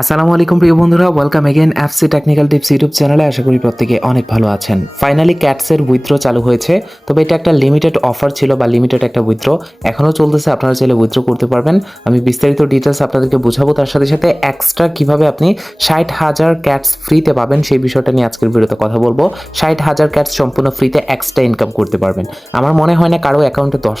আসসালামু আলাইকুম প্রিয় বন্ধুরা ওয়েলকাম এগেন অ্যাপসি টেকনিক্যাল টিপস ইউটিউব চ্যানেলে আশা করি প্রত্যেকে অনেক ভালো আছেন। ফাইনালি ক্যাটসের উইথড্র চালু হয়েছে। তবে এটা একটা লিমিটেড অফার ছিল বা লিমিটেড একটা উইথড্র এখনও চলতেছে, আপনারা চাইলে উইথড্র করতে পারবেন। আমি বিস্তারিত ডিটেলস আপনাদেরকে বোঝাবো। তার সাথে সাথে এক্সট্রা কীভাবে আপনি ষাট হাজার ক্যাটস ফ্রিতে পাবেন, সেই বিষয়টা নিয়ে আজকের ভিডিওতে কথা বলব। ষাট হাজার ক্যাটস সম্পূর্ণ ফ্রিতে এক্সট্রা ইনকাম করতে পারবেন। আমার মনে হয় না কারও অ্যাকাউন্টে দশ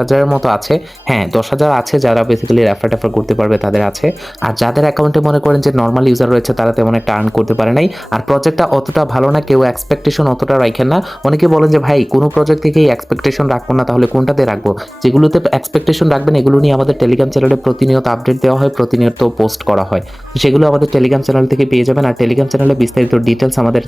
হাজারের মতো আছে। হ্যাঁ দশ হাজার আছে, যারা বেসিক্যালি রেফার টেফার করতে পারবে, তাদের আছে। আর যাদের অ্যাকাউন্টে মনে করেন যে নর্মাল ইউজার রয়েছে, তারা তেমন একটা আর্ন করতে পারে নাই। আর প্রজেক্টটা অতটা ভালো না, কেউ এক্সপেকটেশন অতটা রাখেন না। অনেকে বলেন যে, ভাই, কোনো প্রজেক্ট থেকেই এক্সপেকটেশন রাখব না, তাহলে কোনটাতে রাখব? যেগুলোতে এক্সপেকটেশন রাখবেন, এগুলো নিয়ে আমাদের টেলিগ্রাম চ্যানেলে প্রতিনিয়ত আপডেট দেওয়া হয়, প্রতিনিয়ত পোস্ট করা হয়। তো সেগুলো আমাদের টেলিগ্রাম চ্যানেল থেকে পেয়ে যাবেন, আর টেলিগ্রাম চ্যানেলে বিস্তারিত ডিটেলস আমাদের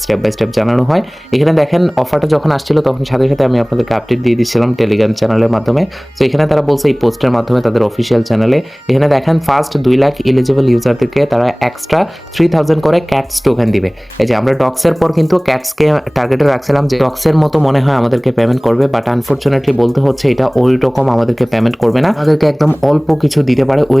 স্টেপ বাই স্টেপ জানানো হয়। এখানে দেখেন অফারটা যখন আসছিল, তখন সাথে সাথে আমি আপনাদেরকে আপডেট দিয়ে দিচ্ছিলাম টেলিগ্রাম চ্যানেলের মাধ্যমে। তো এখানে তারা বলছে, এই পোস্টের মাধ্যমে তাদের অফিসিয়াল চ্যানেলে এখানে দেখেন ফার্স্ট দুই লাখ এলিজিবল ইউজারদেরকে তারা এক্সট্রা থ্রি থাউজেন্ড করে ক্যাটস টোকেন দিবে। এই যে আমরা ডক্সের পর কিন্তু ক্যাটসকে টার্গেটে রাখছিলাম যে ডক্সের মতো মনে হয় আমাদেরকে পেমেন্ট করবে বাট আনফর্চুনেটলি বলতে হচ্ছে এটা ওই রকম আমাদেরকে পেমেন্ট করবে না। আমাদেরকে একদম অল্প কিছু দিতে পারে ওই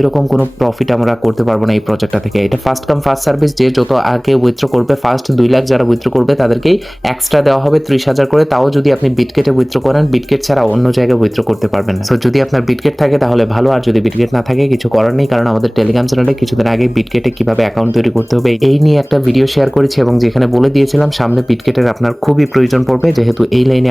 রকম কোনো প্রফিট আমরা করতে পারব না এই প্রজেক্টটা থেকে। এটা ফার্স্ট কাম ফার্স্ট সার্ভিস যে যত আগে উইথড্র করবে ফার্স্ট দুই লাখ যারা উইথড্র করবে তাদেরকেই এক্সট্রা দেওয়া হবে ত্রিশ হাজার করে। তাও যদি আপনি বিটকেটে উইথড্র করেন বিটকেট ছাড়া অন্য জায়গায় উইথড্র করতে পারবেন না। সো যদি আপনার বিটকেট থাকে তাহলে ভালো, আর যদি বিটকেট না থাকে, কিছু করার নেই, কারণ আমাদের টেলিগ্রাম চ্যানেলে কিছুদিন আগে বিটকেটে কীভাবে অ্যাকাউন্ট তৈরি করতে হবে। এই নিয়ে একটা ভিডিও শেয়ার করেছি এবং যেখানে বলে দিয়েছিলাম, সামনে বিটকেটের আপনার খুবই প্রয়োজন পড়বে, যেহেতু এই লাইনে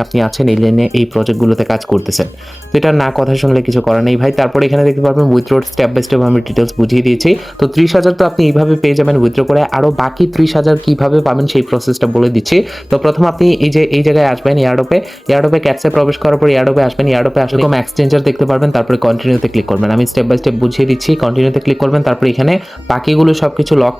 আপনি আছেন, এই লাইনে এই প্রজেক্টগুলোতে কাজ করতেছেন। তো এটা না কথা শুনলে কিছু করার নেই ভাই। তারপরে এখানে দেখতে পারবেন উইথড্র স্টেপ বাই স্টেপ আমি ডিটেলস বুঝিয়ে দিয়েছি। তো ত্রিশ হাজার তো আপনি এইভাবে পেয়ে যাবেন উইথড্র করে। আরও বাকি ত্রিশ হাজার কীভাবে পাবেন সেই প্রসেসটা বলে দিচ্ছি। তো প্রথম আপনি এই যে, এই জায়গায় আসবেন এয়ারডোপে এয়ারডোপে ক্যাটসে প্রবেশ করার পর এয়ারডোপে আসবেন। এয়ারডোপে আসলে এরকম এক্সচেঞ্জার দেখতে পারবেন, তারপরে কন্টিনিউতে ক্লিক করবেন। আমি স্টেপ বাই স্টেপ বুঝিয়ে দিচ্ছি কন্টিনিউতে ক্লিক করবেন, তারপরে এখানে বাকিগুলো সব কিছু লক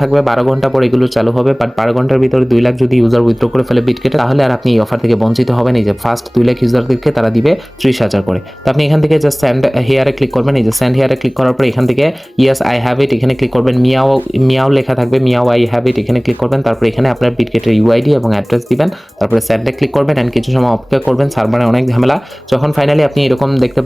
থাকবে, বারো ঘণ্টা পর এগুলো চালু হবে বাট বারো ঘণ্টার ভিতরে দুই লাখ যদি ইউজার উইথড্র করে ফেলে বিটকেটে তাহলে আর আপনি এই অফার থেকে বঞ্চিত হবেন। এই যে ফার্স্ট দুই লাখ ইউজারদেরকে তারা দিবে ত্রিশ হাজার করে। তো আপনি এখান থেকে জাস্ট স্যান্ড হেয়ারে ক্লিক করবেন। এই যে স্যান্ড হেয়ারে ক্লিক করার পর এখান থেকে ইয়েস আই হ্যাভ ইট এখানে ক্লিক করবেন। মিয়াও মিয়াও লেখা থাকবে, মিয়াও আই হ্যাভ ইট এখানে ক্লিক করবেন। তারপর এখানে আপনার বিটকেটের ইউআইডি এবং অ্যাড্রেস দিবেন। তারপরে স্যান্ডে ক্লিক করবেন অ্যান্ড কিছু সময় অপেক্ষা করবেন। সার্ভারে অনেক ঝামেলা। যখন ফাইনালি আপনি এরকম দেখতে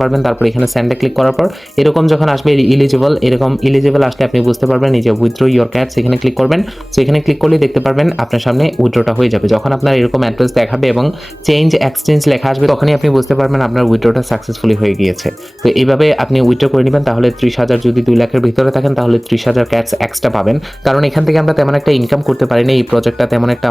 পারবেন, তারপর এখানে স্যান্ডে ক্লিক করার পর, এরকম যখন আসবে ইলিজিবল এরকম ইলিজিবল আসলে আপনি বুঝতে পারবেন। এই যে উইথড্র ইউর ক্যাটস এখানে ক্লিক করবেন। সো এখানে ক্লিক করলে দেখতে পারবেন আপনার সামনে উইথড্রটা হয়ে যাবে। যখন আপনার এরকম অ্যাড্রেস দেখাবে এবং চেঞ্জ এক্সচেঞ্জ লেখা আসবে, তখনই আপনি বুঝতে পারবেন আপনার উইথড্রটা সাকসেসফুলি হয়ে গিয়েছে। তো এইভাবে আপনি উইথড্র করে নেবেন, তাহলে ত্রিশ হাজার যদি দুই লাখের ভিতরে থাকেন, তাহলে ত্রিশ হাজার ক্যাটস এক্সট্রা পাবেন। কারণ এখান থেকে আমরা তেমন একটা ইনকাম করতে পারি না এই প্রজেক্টটা তেমন একটা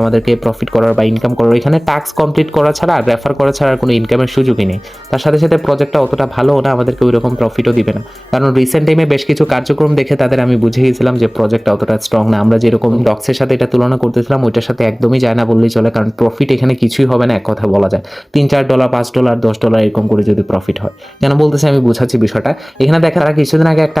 আমাদেরকে প্রফিট করার বা ইনকাম করার, এখানে টাস্ক কমপ্লিট করা ছাড়া রেফার করা ছাড়া কোনো ইনকামের সুযোগই নেই। তার সাথে সাথে প্রজেক্টটা অতটা ভালো না, আমাদেরকে ওই রকম প্রফিটও দিবে না। কারণ রিসেন্ট টাইমে বেশ কিছু কার্যক্রম দেখে তাদের আমি বুঝে গেছিলাম যে প্রজেক্টটা অতটা স্ট্রং না। আমরা যেরকম ডক্সের সাথে এটা তুলনা করতেছিলাম ওইটার সাথে একদমই যায় না বললেই চলে কারণ প্রফিট এখানে কিছুই হবে না এক কথা বলা যায়। তিন চার ডলার পাঁচ ডলার দশ ডলার এরকম করে যদি প্রফিট হয়। কেন বলতেছে আমি বোঝাচ্ছি বিষয়টা। এখানে দেখা তারা কিছুদিন আগে একটা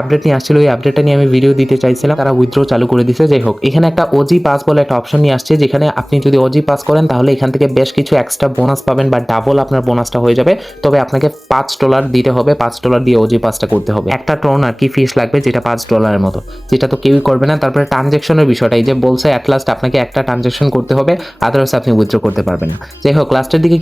আপডেট নিয়ে আসছিল ওই আপডেটটা নিয়ে আমি ভিডিও দিতে চাইছিলাম তারা উইথড্র চালু করে দিছে। যাই হোক এখানে একটা ওজি পাস বলে একটা অপশন নিয়ে আসছে যেখানে আপনি যদি ওজি পাস করেন তাহলে এখান থেকে বেশ কিছু এক্সট্রা বোনাস পাবেন বা ডাবল আপনার বোনাসটা হয়ে যাবে। তবে আপনাকে পাঁচ ডলার দিতে হবে পাঁচ ডলার দিয়ে ওজি পাসটা করতে হবে। একটা ট্রন আর কি ফিস লাগবে যেটা পাঁচ ডলারের মতো। যেটা তো কেউই করবে না তারপরে ট্রানজ্যাকশনের বিষয়টা, এই যে বলছে অ্যাট লাস্ট আপনাকে একটা ট্রানজ্যাকশন করতে হবে আদারওয়াইজ আপনি উইথড্র করতে পারবেন না। যাই হোক লাস্টের দিকে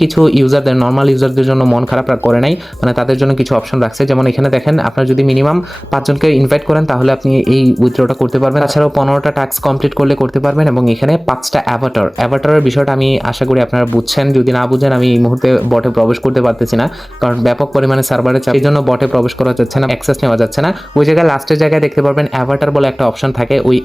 কিছু ইউজারদের নর্মাল ইউজারদের জন্য মন খারাপ করে নাই মানে তাদের জন্য কিছু অপশন রাখছে। যেমন এখানে দেখেন, আপনার যদি মিনিমাম পাঁচজনকে ইনভাইট করেন, তাহলে আপনি এই উইথড্রটা করতে পারবেন। তাছাড়াও পনেরোটা টাস্ক কমপ্লিট করলে করতে পারবেন, এবং এখানে পাঁচটা অ্যাভাটার অ্যাভাটারের বিষয়টা আমি আশা করি আপনারা বুঝছেন। যদি না বুঝেন, আমি এই মুহূর্তে বটে প্রবেশ করতে পারতেছি না, কারণ ব্যাপক পরিমাণে সার্ভারে চাপ এই জন্য বটে প্রবেশ করা যাচ্ছে না অ্যাক্সেস নেওয়া যাচ্ছে না। ওই জায়গায় লাস্টের জায়গায় দেখতে পারবেন অ্যাভাটার বলে একটা অপশন থাকে ওই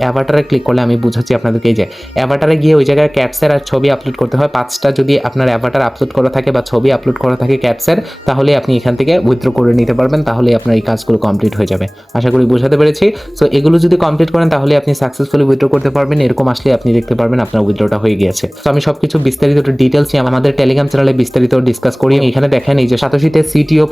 অ্যাভাটারে ক্লিক করলে আমি বুঝাচ্ছি আপনাদেরকে এই যে অ্যাভাটারে গিয়ে ওই জায়গায় ক্যাটসের আর ছবি আপলোড করতে হয়। পাঁচটা যদি আপনার অ্যাভাটার আপলোড করা থাকে বা ছবি আপলোড করা থাকে ক্যাটসের তাহলে আপনি এখান থেকে উইথড্র করে নিতে পারবেন, তাহলে আপনার এই কাজগুলো কমপ্লিট হয়ে যাবে। আশা করি বোঝাতে পেরেছি। সো এগুলো যদি কমপ্লিট করেন, তাহলে আপনি সাকসেসফুলি উইথড্র করতে পারবেন। এরকম আসলে আপনি দেখতে পারবেন আপনার উইথড্রটা হয়ে গিয়েছে। তো আমি সবকিছু বিস্তারিত ডিটেলস নিয়ে আমাদের টেলিগ্রাম চ্যানেলে বিস্তারিত ডিসকাস করি। এখানে দেখেন এই যে সাতশীতে সিটিও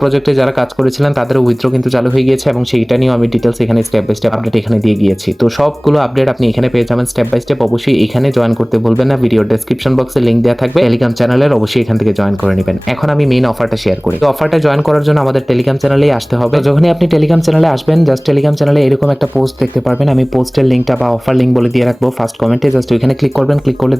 প্রজেক্টে যারা কাজ করেছিলেন তাদের উইথড্র কিন্তু চালু হয়ে গিয়েছে। এবং সেইটা নিয়েও আমি ডিটেলস এখানে স্টেপ বাই স্টেপ আপডেট এখানে দিয়ে গিয়েছি। তো সবগুলো আপডেট আপনি এখানে পেয়ে যাবেন স্টেপ বাই স্টেপ অবশ্যই এখানে জয়েন করতে বলবেন না। ভিডিও ডেসক্রিপশন বক্সে লিঙ্ক দেওয়া থাকবে। টেলিগ্রাম চ্যানেলের অবশ্যই এখান থেকে জয়েন করে নেবেন। এখন আমি মেইন অফারটা শেয়ার করি। তো অফারটা জয়েন করার জন্য আমাদের টেলিগ্রাম চ্যানেলেই আসতে হবে। যখনই আপনি টেলিগ্রাম চ্যানেলে আসবেন জাস্ট টেলিগ্রাম চ্যানেলে এরকম একটা পোস্ট দেখতে পারবেন। আমি পোস্টের লিঙ্কটা বা অফার লিঙ্ক বলে দিয়ে রাখব। ফার্স্ট কমেন্টে জাস্ট ওইখানে ক্লিক করবেন। ক্লিক করলে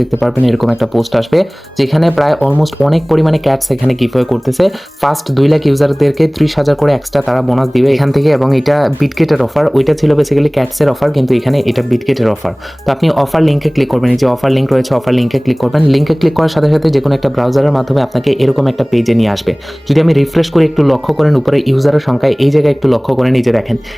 দেখতে পারবেন এরকম একটা পোস্ট আসবে, যেখানে প্রায় অলমোস্ট অনেক পরিমাণে ক্যাটস এখানে গিফওয়ে করতেছে। ফার্স্ট দুই লাখ ইউজারদেরকে ত্রিশ হাজার করে এক্সট্রা তারা বোনাস দিবে এখান থেকে। এবং এটা বিটকেটের অফার ওইটা ছিল বেসিক্যালি ক্যাটসের অফার কিন্তু এখানে এটা বিটগেটের অফার তো আপনি অফার লিঙ্কে ক্লিক করবেন, এই যে অফার লিঙ্ক রয়েছে অফার লিঙ্কে ক্লিক করবেন। লিঙ্কে ক্লিক করার সাথে সাথে যে কোনো একটা ব্রাউজারের মাধ্যমে আপনাকে এরকম একটা পেজে নিয়ে আসবে। যদি আমি রিফ্রেশ করে একটু লক্ষ্য করেন, উপরে ইউজারের সংখ্যায়, এই জায়গায় একটু লক্ষ্য করেন এই যে দেখেন,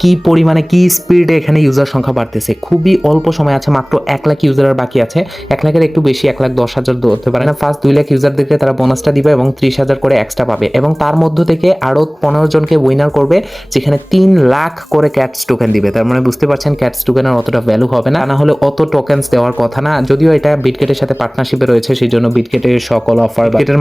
কি পরিমাণে, কি স্পিডে এখানে ইউজার সংখ্যা বাড়তেছে। খুবই অল্প সময় আছে, মাত্র এক লাখ ইউজারের বাকি আছে। এক লাখের একটু বেশি, এক লাখ দশ হাজার ধরতে পারে না। ফার্স্ট দুই লাখ ইউজার ইউজারদেরকে তারা বোনাসটা দিবে এবং ত্রিশ হাজার করে এক্সট্রা পাবে। এবং তার মধ্য থেকে আরও পনেরো জনকে উইনার করবে, যেখানে তিন লাখ করে ক্যাটস টোকেন দিবে। তার মানে বুঝতে পারছেন ক্যাটস টোকেনের অতটা ভ্যালু হবে না। না হলে অত টোকেন্স দেওয়ার কথা না। যদিও এটা বিটগেটের সাথে পার্টনারশিপে রয়েছে, সেই জন্য বিটগেটের সকল অফার বিটগেটের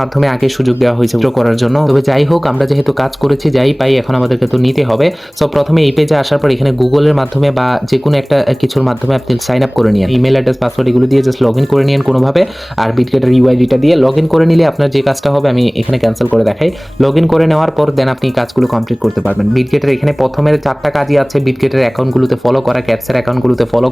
মাধ্যমে আগে সুযোগ দেওয়া হয়েছে withdraw করার জন্য। তবে যাই হোক, আমরা যেহেতু কাজ করেছি, যাই পাই, এখন আমাদেরকে তো নিতে হবে। সো প্রথমে এই পেজে আসার পর এখানে গুগলের মাধ্যমে বা যে কোনো একটা কিছুর মাধ্যমে আপনি সাইন আপ করে নিন ইমেল অ্যাড্রেস পাসওয়ার্ড এগুলো দিয়ে জাস্ট লগ ইন করে নিন কোনোভাবে। আর বিটগেটের ইউআইডিটা দিয়ে লগ ইন করে নিলে আপনার যে কাজটা হবে, আমি এখানে ক্যান্সেল করে দেখাই। লগ ইন করে নেওয়ার পর দেন আপনি কাজগুলো কমপ্লিট করতে পারবেন। বিটগেটের এখানে প্রথমের চারটা কাজই আছে। বিটগেটের অ্যাকাউন্টগুলোতে ফলো করা ক্যাটসের অ্যাকাউন্টগুলোতে ফলো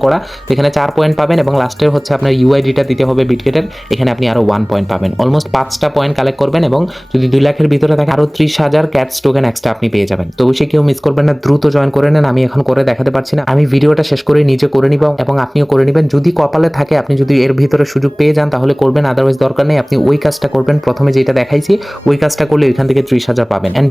করা। এখানে চার পয়েন্ট পাবেন এবং লাস্টের হচ্ছে আপনার ইউআইডিটা দিতে হবে বিটগেটের এখানে আপনি আরও ওয়ান পয়েন্ট পাবেন। অলমোস্ট পাঁচটা পয়েন্ট কালেক্ট করবেন এবং যদি দুই লাখের ভিতরে থাকে আরও ত্রিশ হাজার ক্যাটস টোকেন এক্সট্রা আপনি পেয়ে যাবেন। তো অবশ্যই কেউ মিস করবেন না, দ্রুত জয়েন করে নেন। আমি এখন করে দেখাতে পারছি না। আমি ভিডিওটা শেষ করে নিজে করে নিব এবং আপনিও করে নেবেন। যদি কপালে থাকে, আপনি যদি এর ভিতরে সুযোগ পেয়ে যান, তাহলে করবেন আদারওয়াইজ দরকার নেই। আপনি ওই কাজটা করবেন। প্রথমে যেটা দেখাইছি, ওই কাজটা করলে এখান থেকে ত্রিশ হাজার পাবেন। অ্যান্ড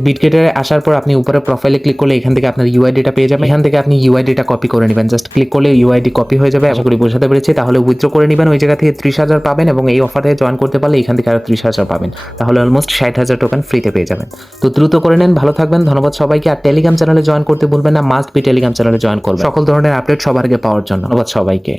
বিটগেটে আসার পর আপনি উপরে প্রোফাইলে ক্লিক করলে এখান থেকে আপনার ইউআইডিটা পেয়ে যাবেন। এখান থেকে আপনি ইউআইডিটা কপি করে নেবেন। জাস্ট ক্লিক করলে ইউআইডি কপি হয়ে যাবে। আশা করি বোঝাতে পেরেছি। তাহলে উইথড্র করে নেবেন। ওই জায়গা থেকে ত্রিশ হাজার পাবেন এবং এই অফারে জয়েন করতে পারলে এখান থেকে আরও ত্রিশ হাজার পাবেন। তাহলে অলমোস্ট ষাট হাজার টোকেন ফ্রিতে পেয়ে যাবেন। তো দ্রুত করে নেন। ভালো থাকবেন। ধন্যবাদ সবাইকে। আর টেলিগ্রাম চ্যানেলে জয়েন করতে ভুলবেন না। মাস্ট বি টেলিগ্রাম চ্যানেলে জয়েন করবেন। সকল ধরনের আপডেট সবার আগে পাওয়ার জন্য। ধন্যবাদ সবাইকে।